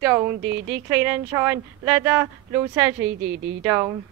Don't dee dee clean and shine leather, Lord Sentry dee dee don't.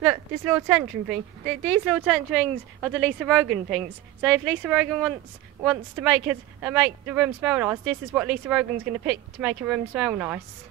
Look, this little tantrum thing. Th these little tantrums are the Lisa Rogan things. So if Lisa Rogan wants wants to make us uh, make the room smell nice, this is what Lisa Rogan's going to pick to make a room smell nice.